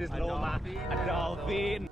ดิสโ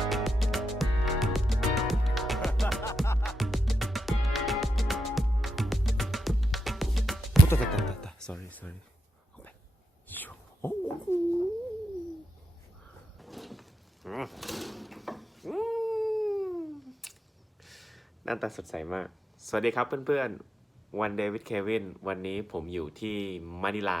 าตาสดใสมาก สวัสดีครับเพื่อนๆ วันเดวิดเควิน วันนี้ผมอยู่ที่มะนิลา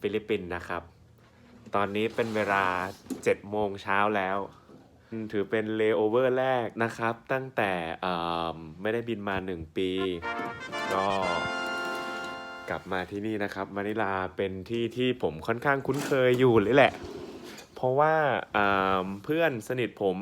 ฟิลิปปินส์นะครับ ตอนนี้เป็นเวลา7โมงเช้าแล้ว ถือเป็นเลโอเวอร์แรกนะครับ ตั้งแต่ไม่ได้บินมา 1 ปี ก็กลับมาที่นี่นะครับมะนิลาเป็นที่ที่ผมค่อนข้างคุ้นเคยอยู่เลยแหละ เพราะว่าเพื่อนสนิทผม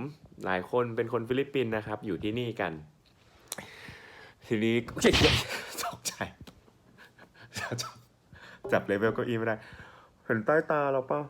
หลายคนเป็นคนฟิลิปปินส์นะครับ อยู่ที่นี่กัน ทีนี้ตกใจจับเลเวลเก็อีไม่ได้ เห็นใต้ตาเราเปล่า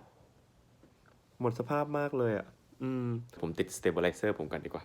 หมดสภาพมากเลยอะ อืม ผมติดสเตเบลไลเซอร์ผมกันดีกว่า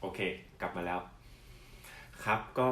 โอเค กลับมาแล้ว ครับก็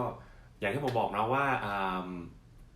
อย่างที่ผมบอกนะว่าอ่า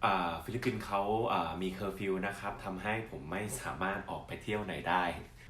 อ่าฟิลิปปินส์เขาอ่ามีเคอร์ฟิวนะครับทำให้ผมไม่สามารถออกไปเที่ยวไหนได้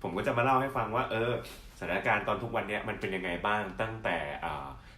ผมก็จะมาเล่าให้ฟังว่า เออ สถานการณ์ตอนทุกวันเนี้ยมันเป็นยังไงบ้างตั้งแต่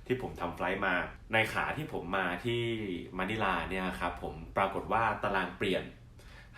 ที่ผมทำไฟล์มา ในขาที่ผมมาที่มะนิลาเนี่ยครับผมปรากฏว่าตารางเปลี่ยน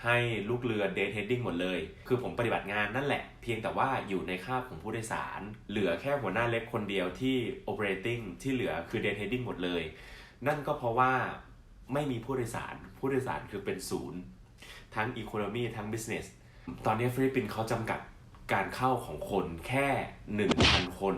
ให้ลูกเรือเดทเฮดดิ้งหมดเลย คือผมปฏิบัติงานนั่นแหละ เพียงแต่ว่าอยู่ในคาบของผู้โดยสาร เหลือแค่หัวหน้าเล็กคนเดียวที่ operating ที่เหลือคือเดทเฮดดิ้งหมดเลย นั่นก็เพราะว่าไม่มีผู้โดยสาร ผู้โดยสารคือเป็นศูนย์ ทั้ง Economy ทั้ง Business ตอนนี้ฟิลิปปินส์เขาจำกัด การเข้าของคนแค่ 1,000 คน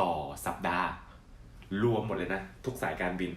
ต่อสัปดาห์ รวมหมดเลยนะ ทุกสายการบิน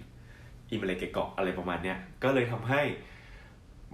อิมเลเกเกาะอะไรประมาณเนี้ยก็เลยทำให้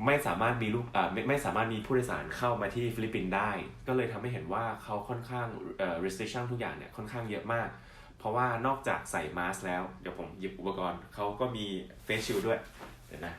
ไม่สามารถมีลูกอ่าไม่ไม่สามารถมีผู้โดยสารเข้ามาที่ฟิลิปปินส์ได้ ก็เลยทำให้เห็นว่าเขาค่อนข้างเอ่อ restriction ทุกอย่างเนี่ยค่อนข้างเยอะมาก เพราะว่านอกจากใส่มาสก์แล้ว เดี๋ยวผมหยิบอุปกรณ์เขาก็มี face shield ด้วย เดี๋ยวนะ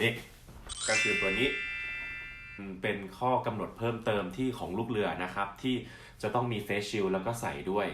นี่ ก็คือตัวนี้ เป็นข้อกำหนดเพิ่มเติมที่ของลูกเรือนะครับ ที่จะต้องมี face shield แล้วก็ใส่ด้วย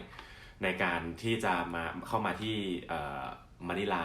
ในการที่จะมาเข้ามาที่เอ่อมะนิลา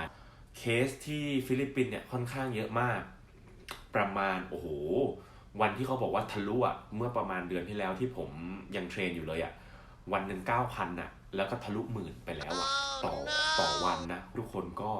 เคสที่ฟิลิปปินส์เนี่ยค่อนข้างเยอะมาก ประมาณโอ้โหวันที่เขาบอกว่าทะลุอะเมื่อประมาณเดือนที่แล้วที่ผมยังเทรนอยู่เลยอะวันหนึ่งเก้าพันอะ แล้วก็ทะลุหมื่นไปแล้วอะต่อต่อวันนะ ทุกคนก็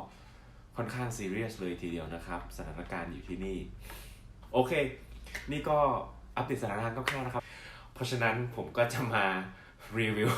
ค่อนข้างซีเรียสเลยทีเดียวนะครับ สถานการณ์อยู่ที่นี่ โอเค นี่ก็อัปเดตสถานการณ์คร่าวๆนะครับ เพราะฉะนั้นผมก็จะมารีวิว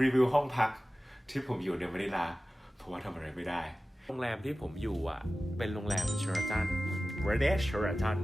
รีวิวห้องพักที่ผมอยู่ในมะนิลาเพราะว่าทำอะไรไม่ได้ โรงแรมที่ผมอยู่อะ เป็นโรงแรมเชอร์ตันเรเดชเชอร์ตัน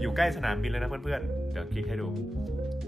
อยู่ใกล้สนามบินเลยนะเพื่อนๆ เดี๋ยวคลิกให้ดู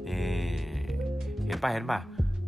นี่เห็นป่ะเห็นป่ะ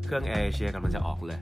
เครื่องแอร์เอเชียกำลังจะออกเลย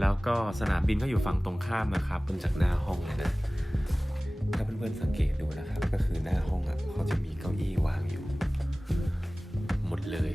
แล้วก็สนามบินก็อยู่ฝั่งตรงข้ามนะครับเป็นจากหน้าห้องเลยนะ ถ้าเพื่อนๆสังเกตดูนะครับ ก็คือหน้าห้องอะเขาจะมีเก้าอี้วางอยู่ หมดเลย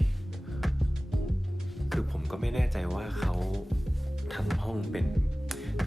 คือผมก็ไม่แน่ใจว่าเขาทำห้องเป็น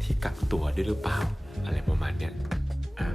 ที่กักตัวด้วยหรือเปล่า อะไรประมาณเนี้ยอะ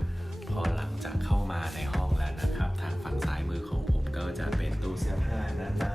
พอหลังจากเข้ามาในห้องแล้วนะครับ ทางฝั่งซ้ายมือของผมก็จะเป็นตู้เสื้อผ้านะนะ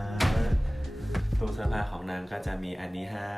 ตู้เสื้อผ้าของนางก็จะมีอันนี้ให้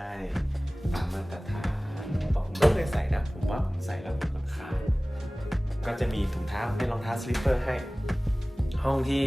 ตามมาตรฐานผมไม่เคยใส่นะ ผมว่าผมใส่แล้วผมรำคาญ ก็จะมีถุงเท้าเป็นรองเท้าสลิปเปอร์ให้ ห้องที่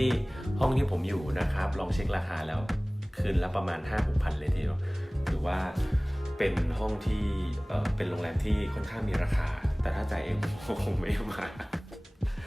ห้องที่ผมอยู่นะครับ ลองเช็คราคาแล้วคืนละประมาณ 5 6พันเลยทีเดียวถือว่าเป็นห้องที่เป็นโรงแรมที่ค่อนข้างมีราคา แต่ถ้าจ่ายเองคงไม่มา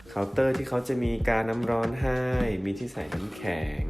เคาน์เตอร์ที่เขาจะมีการน้ำร้อนให้ มีที่ใส่น้ำแข็ง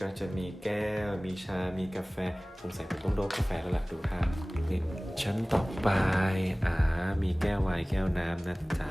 ก็จะมีแก้ว มีชา มีกาแฟสงสัยผมต้องโดบกาแฟแล้วล่ะดูท่านี่ชั้นต่อไปอ่ามีแก้วไวน์แก้วน้ำนะจ๊ะ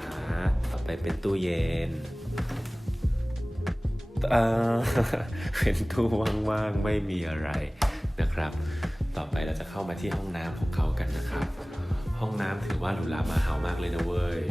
ต่อไปเป็นตู้เย็นเออเป็นตู้ว่างๆไม่มีอะไรนะครับ ต่อไปเราจะเข้ามาที่ห้องน้ำของเขากันนะครับ ห้องน้ำถือว่าหรูหรามาเฮามากเลยนะเว้ย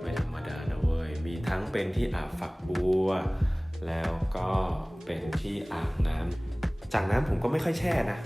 ไม่ธรรมดานะเว้ยมีทั้งเป็นที่อาบฝักบัว แล้วก็เป็นที่อาบน้จากนั้นผมก็ไม่ค่อยแช่นะ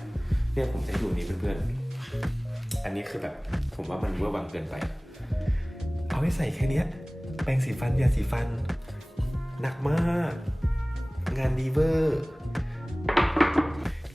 เนี่ยผมจะให้ดูนี่เพื่อนๆ อันนี้คือแบบผมว่ามันเวอร์วังเกินไป เอาไว้ใส่แค่เนี้ยแปรงสีฟันยาสีฟัน หนักมาก งานดีเวอร์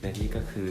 และนี่ก็คือ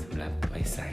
สำหรับไว้ใส่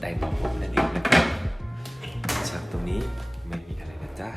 ไดร์เป่าผมนั่นเองนะครับชักตรงนี้ไม่มีอะไรนะจ๊ะ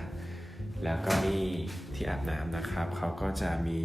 แล้วก็นี่ที่อาบน้ำนะครับ เขาก็จะมี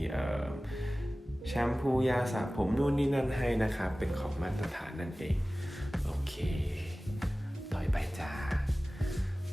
แชมพูยาสระผมนู่นนี่นั่นให้นะครับ เป็นของมาตรฐานนั่นเอง โอเค ต่อยไปจ้า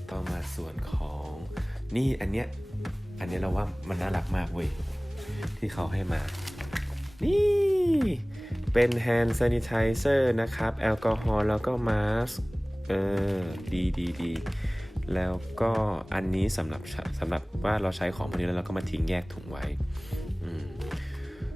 ต้อมาส่วนของนี่อันเนี้ย อันเนี้ยเราว่ามันน่ารักมากเว้ย ที่เขาให้มา นี่ เป็น hand sanitizer นะครับ แอลกอฮอล์แล้วก็มาสก์เออ ดีดีดี แล้วก็อันนี้สำหรับสำหรับว่าเราใช้ของพวกนี้แล้วเราก็มาทิ้งแยกถุงไว้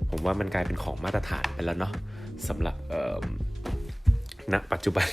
ผมว่ามันกลายเป็นของมาตรฐานไปแล้วเนาะสำหรับเอ่อณปัจจุบัน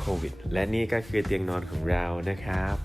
โควิด และนี่ก็คือเตียงนอนของเรานะครับ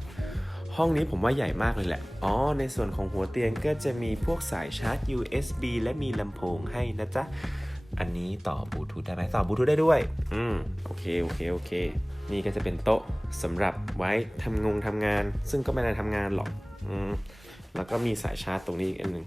ห้องนี้ผมว่าใหญ่มากเลยแหละ อ๋อ ในส่วนของหัวเตียงก็จะมีพวกสายชาร์จ USB และมีลำโพงให้นะจ๊ะ อันนี้ต่อบลูทูธได้ไหมต่อบลูทูธได้ด้วย อืมโอเคโอเคโอเค นี่ก็จะเป็นโต๊ะสำหรับไว้ทำงงทำงาน ซึ่งก็ไม่ได้ทำงานหรอก อืมแล้วก็มีสายชาร์จตรงนี้อีกอันหนึ่ง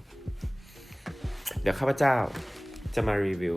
เดี๋ยวข้าพเจ้าจะมารีวิว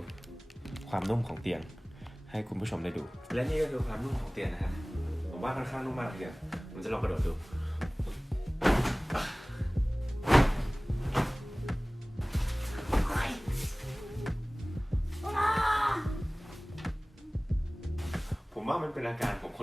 ความนุ่มของเตียง ให้คุณผู้ชมได้ดู และนี่ก็คือความนุ่มของเตียงนะฮะผมว่าค่อนข้างนุ่มมากเลยทีเดียวผมจะลองกระโดดดู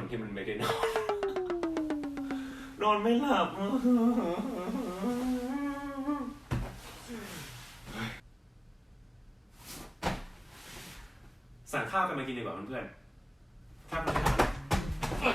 ที่มันไม่ได้นอน นอนไม่หลับ สั่งข้าวกันมากินดีกว่าเพื่อนๆข้าวมันไม่ทำอะไร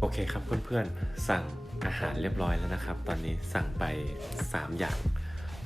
โอเคครับเพื่อนๆ สั่งอาหารเรียบร้อยแล้วนะครับ ตอนนี้สั่งไป 3 อย่าง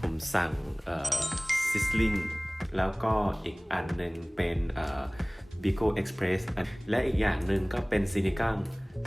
ผมสั่งซิสลิงแล้วก็อีกอันหนึ่งเป็น บิโก้เอ็กซ์เพรสและอีกอย่างหนึ่งก็เป็นซินิกัง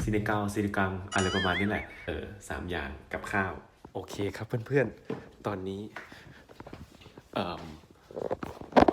ซินิกัลซินิกังอะไรประมาณนี้แหละ เออสามอย่างกับข้าว โอเคครับเพื่อนๆ ตอนนี้เอ่อ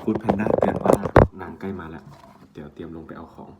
ฟูดแพนด้าเตือนว่าหนังใกล้มาแล้ว เดี๋ยวเตรียมลงไปเอาของ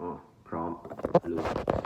อ๋อพร้อมลุย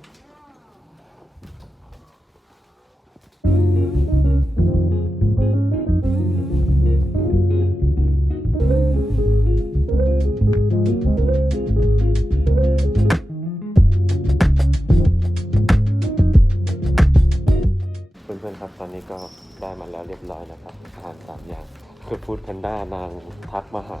ทักมาหา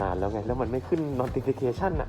นานแล้วไง แล้วมันไม่ขึ้น notification อะ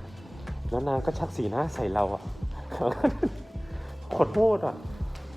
แล้วนางก็ชักสีหน้าใส่เราอะขอโทษอะ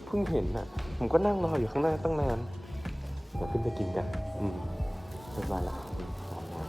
เพิ่งเห็นอะผมก็นั่งรออยู่ข้างหน้าตั้งนานเดี๋ยวขึ้นไปกินกัน อืมเรียบร้อยแล้วอืมามอย่าง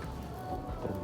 ตรึม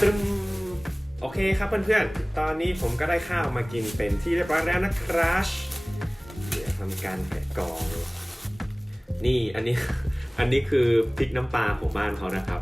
ตึมโอ เคครับเพื่อนๆ ตอนนี้ผมก็ได้ข้าวมากินเป็นที่เรียบร้อยแล้วนะครับเดี๋ยวทำการแกะกรอง นี่อันนี้อันนี้คือพริกน้ำปลาของบ้านเขานะครับ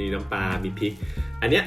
นี่น้ำปลา มีพริก อันเนี้ย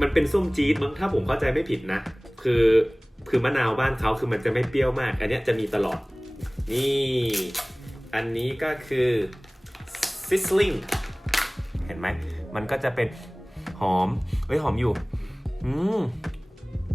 มันเป็นส้มจี๊ดมั้งถ้าผมเข้าใจไม่ผิดนะ คือคือมะนาวบ้านเขาคือมันจะไม่เปรี้ยวมาก อันเนี้ยจะมีตลอด นี่ อันนี้ก็คือ sizzling เห็นไหม มันก็จะเป็นหอม เฮ้ย หอมอยู่ อืม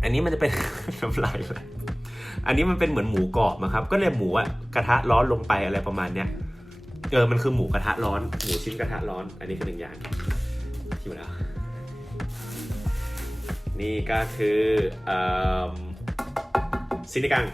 อันนี้มันจะเป็นน้ำลายเลยอันนี้มันเป็นเหมือนหมูกรอบนะครับ ก็เลยหมูอะกระทะร้อนลงไปอะไรประมาณเนี้ยเออ มันคือหมูกระทะร้อน หมูชิ้นกระทะร้อน อันนี้คือหนึ่งอย่างที่มาแล้ว นี่ก็คืออซินิกัง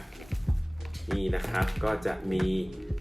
นี่นะครับ ก็จะมี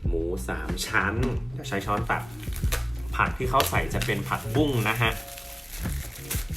หมูสามชั้น เดี๋ยวใช้ช้อนตัด ผักที่เขาใส่จะเป็นผักบุ้งนะฮะ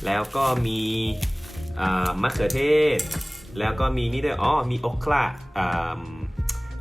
แล้วก็มี มะเขือเทศ แล้วก็มีนี่ด้วยอ๋อมีโอคลา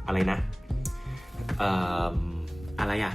อะไรนะอะไรอะ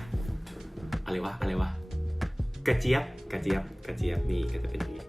อะไรวะอะไรวะกระเจี๊ยบกระเจี๊ยบกระเจี๊ยบนี่ก็จะเป็นนี้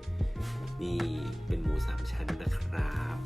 นี่เป็นหมูสามชั้นนะครับ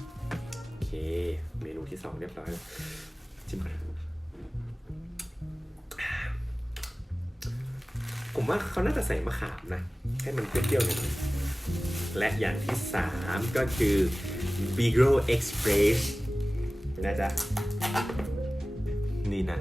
โอเคเมนูที่สองเรียบร้อยแล้วชิมก่อนผมว่าเขาน่าจะใส่มะขามนะ ให้มันเปรี้ยวๆหน่อย และอย่างที่ 3 ก็คือ Beagle Express นะจ๊ะ นี่นะ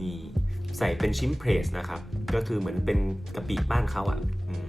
นี่ใส่เป็นชิมเพรสนะครับ ก็คือเหมือนเป็นกะปิบ้านเขาอะอืม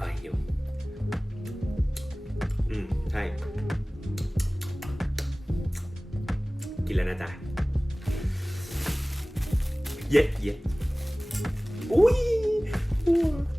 อะหิวอืม ใช่ กินแล้วนะจ๊ะ เย็ดเย็ดอุ้ยอ้ว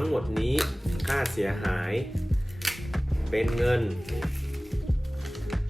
ทั้งหมดนี้ค่าเสียหาย เป็นเงิน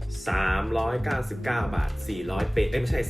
399 บาท 400 เปเอ้ยไม่ใช่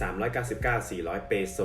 399 400 เปโซ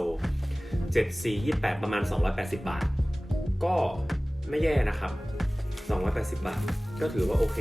7428 ประมาณ 280 บาท ก็ไม่แย่นะครับ 280 บาท ก็ถือว่าโอเค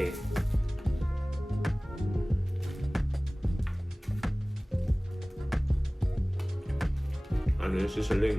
อันนี้ซิชลิง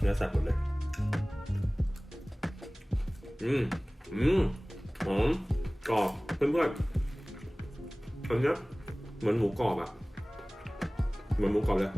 เนื้อสัตว์หมดเลย อืมอืมหอมกรอบเพื่อนๆอันเนี้ยเหมือนหมูกรอบอะเหมือนหมูกรอบเลย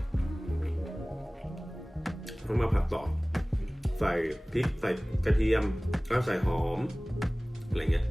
ต้องมาผัดต่อ ใส่พริกใส่กระเทียมแล้วใส่หอม อะไรเงี้ย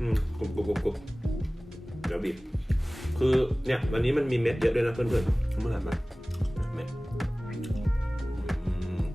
อืมกรุบกรุบกรุบกรุบเดี๋ยวบีบคือเนี่ย วันนี้มันมีเม็ดเยอะด้วยนะเพื่อนๆเมื่อไหร่มาเม็ด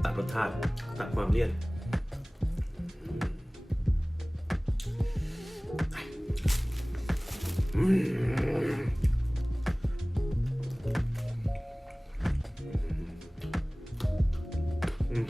ตัดรสชาติตัดความเลี่ยน อืมอืม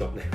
จบเลย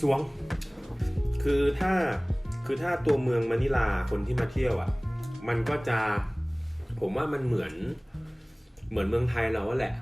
สวง คือถ้าคือถ้าตัวเมืองมะนิลาคนที่มาเที่ยวอะ มันก็จะผมว่ามันเหมือน เหมือนเมืองไทยเราแหละ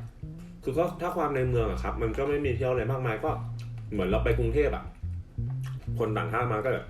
คือก็ถ้าความในเมืองอะครับ มันก็ไม่มีเที่ยวอะไรมากมายก็เหมือนเราไปกรุงเทพอะคนต่างชาติมาก็แบบ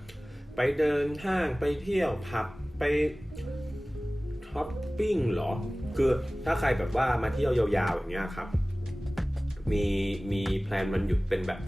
ไปเดินห้างไปเที่ยวผับไปช้อปปิ้งเหรอ คือถ้าใครแบบว่ามาเที่ยวยาวๆอย่างเงี้ยครับ มีมีแพลนมันหยุดเป็นแบบ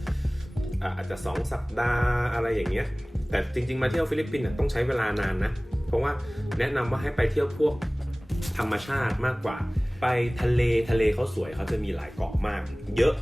อาจจะ 2 สัปดาห์อะไรอย่างเงี้ย แต่จริง ๆ มาเที่ยวฟิลิปปินส์ต้องใช้เวลานานนะ เพราะว่าแนะนำว่าให้ไปเที่ยวพวกธรรมชาติมากกว่า ไปทะเลทะเลเขาสวยเขาจะมีหลายเกาะมาก เยอะ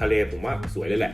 ทะเลผมว่าสวยเลยแหละ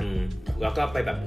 อืมแล้วก็ไปแบบ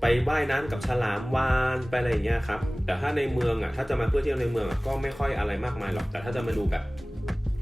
ไปว่ายน้ำกับฉลามวานไปอะไรอย่างเงี้ยครับ แต่ถ้าในเมืองอะถ้าจะมาเพื่อเที่ยวในเมืองอะก็ไม่ค่อยอะไรมากมายหรอกแต่ถ้าจะมาดูแบบ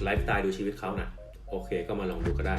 ไลฟ์สไตล์ดูชีวิตเขาน่ะ โอเคก็มาลองดูก็ได้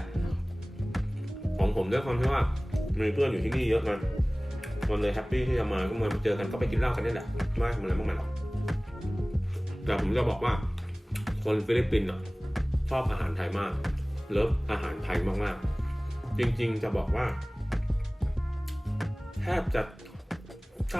ของผมด้วยความที่ว่ามีเพื่อนอยู่ที่นี่เยอะมันมันเลยแฮปปี้ที่จะมาก็มาเจอกันก็ไปกินเหล้ากันนี่แหละไม่ทำอะไรมากมายหรอกแต่ผมจะบอกว่า คนฟิลิปปินส์ชอบอาหารไทยมาก เลิฟอาหารไทยมากๆ จริงๆจะบอกว่า แทบจะ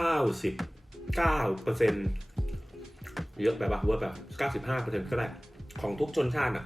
99เปอร์เซ็นเยอะแบบว่าเวอร์แบบ95เปอร์เซ็นก็ได้ ของทุกชนชาติอะ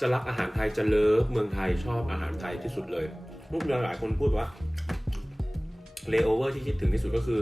จะรักอาหารไทยจะเลิฟเมืองไทยชอบอาหารไทยที่สุดเลยลูกเรือหลายคนพูดว่าเลโอเวอร์ที่คิดถึงที่สุดก็คือ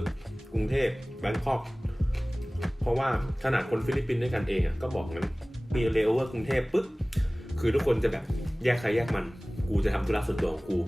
กรุงเทพแบงคอก เพราะว่าขนาดคนฟิลิปปินส์ด้วยกันเองอะก็บอกงั้น มีเลโอเวอร์กรุงเทพปุ๊บคือทุกคนจะแบบแยกใครแยกมัน กูจะทำธุระส่วนตัวของกู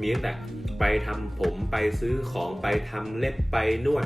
มีตั้งแต่ไปทำผมไปซื้อของไปทำเล็บไปนวด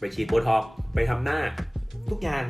ไปฉีดโบท็อกซ์ไปทำหน้า ทุกอย่าง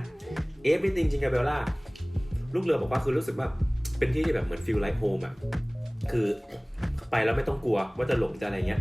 เอฟ r y t ิ i n g จิงกาเบลล่าลูกเรือบอกว่าคือรู้สึกว่าเป็นที่ที่แบบเหมือนฟิลไลท์โฮมอะคือไปแล้วไม่ต้องกลัวว่าจะหลงจะอะไรเงี้ย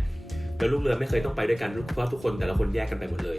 แล้วลูกเรือไม่เคยต้องไปด้วยกันเพราะทุกคนแต่ละคนแยกกันไปหมดเลย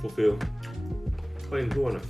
ฟูลฟิล ก็ยังทั่วหน่อย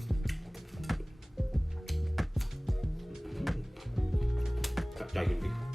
จับใจจริงๆ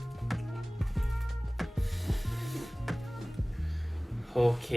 โอเค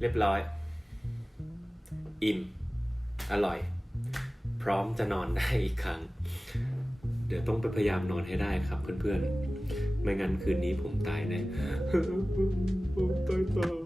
เรียบร้อย อิ่ม อร่อย พร้อมจะนอนได้อีกครั้ง เดี๋ยวต้องไปพยายามนอนให้ได้ครับเพื่อนๆ ไม่งั้นคืนนี้ผมตายแน่ผมตายต่อโอเ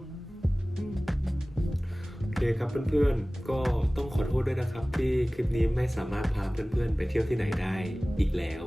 คครับเพื่อนๆ ก็ต้องขอโทษด้วยนะครับ ที่คลิปนี้ไม่สามารถพาเพื่อนๆ ไปเที่ยวที่ไหนได้อีกแล้ว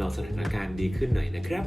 รอสถานการณ์ดีขึ้นหน่อยนะครับ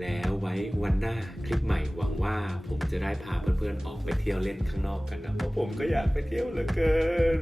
แล้วไว้วันหน้าคลิปใหม่หวังว่าผมจะได้พาเพื่อนๆ ออกไปเที่ยวเล่นข้างนอกกันนะ เพราะผมก็อยากไปเที่ยวเหลือเกิน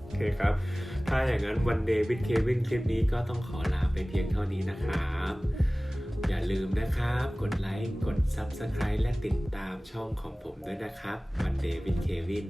โอเคครับ ถ้าอย่างนั้นวันเดย์วิดเควินคลิปนี้ก็ต้องขอลาไปเพียงเท่านี้นะครับ อย่าลืมนะครับ กดไลค์ กด Subscribe และติดตามช่องของผมด้วยนะครับวันเดวิดเควิน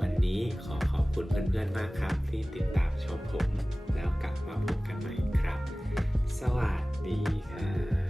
วันนี้ขอขอบคุณเพื่อนๆมากครับ ที่ติดตามชมผม แล้วกลับมาพบกันใหม่ครับ สวัสดีครับ